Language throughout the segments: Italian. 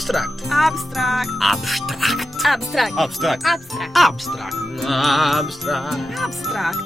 Abstract. Abstract. Abstract. Abstract. Abstract. Abstract. Abstract. Abstract. Abstract.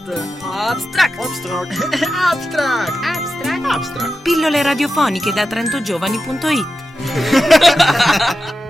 Abstract. Abstract. Abstract. Abstract. Abstract. Pillole radiofoniche da trentogiovani.it E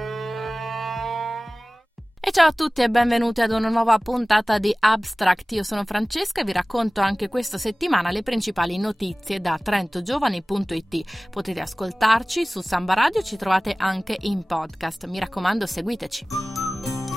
ciao a tutti e benvenuti ad una nuova puntata di Abstract. Io sono Francesca e vi racconto anche questa settimana le principali notizie da trentogiovani.it. Potete ascoltarci su Samba Radio, ci trovate anche in podcast. Mi raccomando, seguiteci.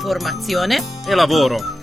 Formazione, E lavoro.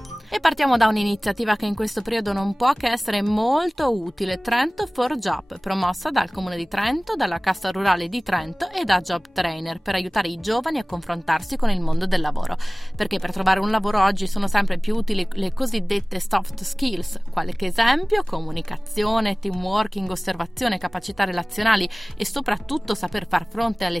E partiamo da un'iniziativa che in questo periodo non può che essere molto utile, Trento for Job, promossa dal Comune di Trento, dalla Cassa Rurale di Trento e da Job Trainer per aiutare i giovani a confrontarsi con il mondo del lavoro. Perché per trovare un lavoro oggi sono sempre più utili le cosiddette soft skills, qualche esempio, comunicazione, team working, osservazione, capacità relazionali e soprattutto saper far fronte alle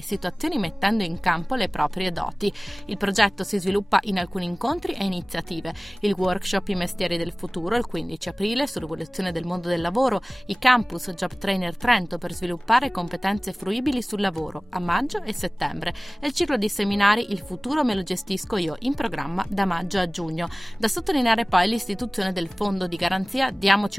situazioni mettendo in campo le proprie doti. Il progetto si sviluppa in alcuni incontri e iniziative. Il workshop I mestieri del futuro il 15 aprile sull'evoluzione del mondo del lavoro, i campus Job Trainer Trento per sviluppare competenze fruibili sul lavoro a maggio e settembre e il ciclo di seminari Il futuro me lo gestisco io in programma da maggio a giugno. Da sottolineare poi l'istituzione del fondo di garanzia Diamoci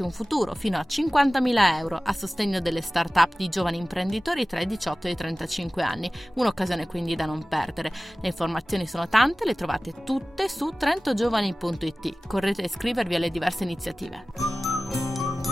un futuro fino a 50.000 euro a sostegno delle start-up di giovani imprenditori tra i 18 e i 35 anni. Un'occasione quindi da non perdere. Le informazioni sono tante, le trovate tutte su trentogiovani.it. Correte a iscrivervi alle diverse iniziative.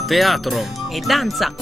Teatro. e danza,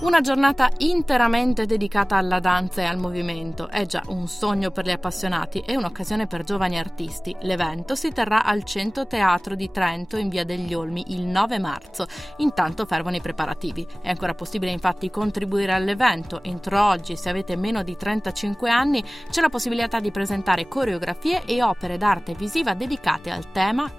Una giornata interamente dedicata alla danza e al movimento è già un sogno per gli appassionati e un'occasione per giovani artisti. L'evento si terrà al Centro Teatro di Trento in via degli Olmi il 9 marzo. Intanto fervono i preparativi. È ancora possibile infatti contribuire all'evento. Entro oggi, se avete meno di 35 anni, c'è la possibilità di presentare coreografie e opere d'arte visiva dedicate al tema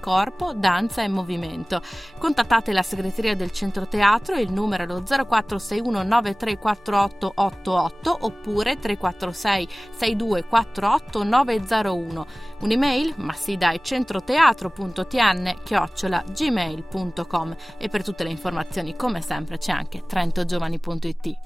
corpo, danza e movimento. Contattate la segreteria del Centro Teatro, il numero è lo 0461 934888 oppure 346 6248 901. Un'email? Ma sì dai, centroteatro.tn chiocciola gmail.com e per tutte le informazioni come sempre c'è anche trentogiovani.it.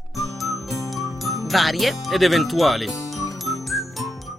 varie, Ed eventuali.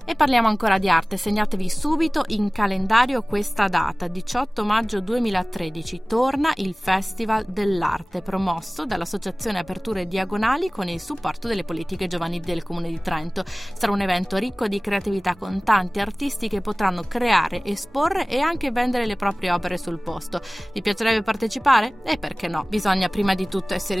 E parliamo ancora di arte, segnatevi subito in calendario questa data, 18 maggio 2013, torna il Festival dell'Arte promosso dall'Associazione Aperture Diagonali con il supporto delle politiche giovanili del Comune di Trento. Sarà un evento ricco di creatività con tanti artisti che potranno creare, esporre e anche vendere le proprie opere sul posto. Vi piacerebbe partecipare? E perché no? Bisogna prima di tutto essere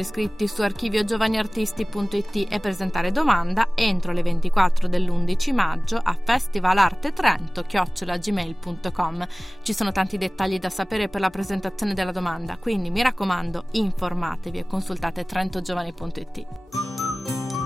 iscritti su archiviogiovaniartisti.it e presentare domanda entro le 24 dell'11 maggio a festivalartetrento.gmail.com. Ci sono tanti dettagli da sapere per la presentazione della domanda, quindi mi raccomando, informatevi e consultate trentogiovani.it.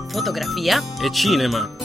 fotografia, E cinema.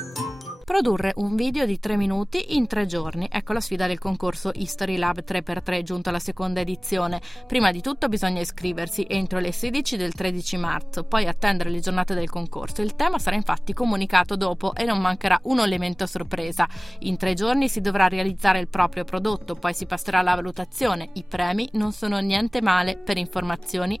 Produrre un video di 3 minuti in 3 giorni. Ecco la sfida del concorso History Lab 3x3 giunto alla seconda edizione. Prima di tutto bisogna iscriversi entro le 16 del 13 marzo, poi attendere le giornate del concorso. Il tema sarà infatti comunicato dopo e non mancherà un elemento a sorpresa. In 3 giorni si dovrà realizzare il proprio prodotto, poi si passerà alla valutazione. I premi non sono niente male. Per informazioni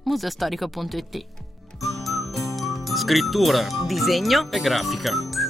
museostorico.it. Scrittura. disegno, E grafica.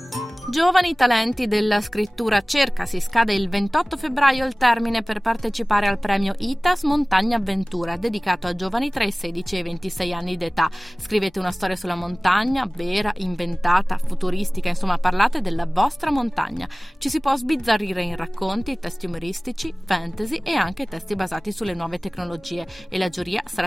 Giovani talenti della scrittura cerca si scade il 28 febbraio il termine per partecipare al premio ITAS Montagna Avventura dedicato a giovani tra i 16 e i 26 anni d'età. Scrivete una storia sulla montagna, vera, inventata, futuristica, insomma parlate della vostra montagna. Ci si può sbizzarrire in racconti, testi umoristici, fantasy e anche testi basati sulle nuove tecnologie e la giuria sarà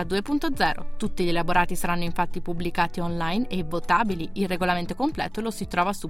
2.0. Tutti gli elaborati saranno infatti pubblicati online e votabili. Il regolamento completo lo si trova su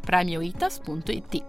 premioitas.it.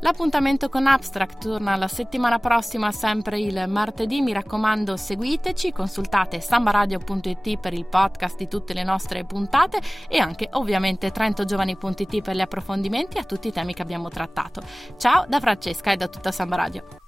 L'appuntamento con Abstract torna la settimana prossima, sempre il martedì. Mi raccomando, seguiteci, consultate sambaradio.it per il podcast di tutte le nostre puntate e anche ovviamente trentogiovani.it per gli approfondimenti a tutti i temi che abbiamo trattato. Ciao da Francesca e da tutta Samba Radio.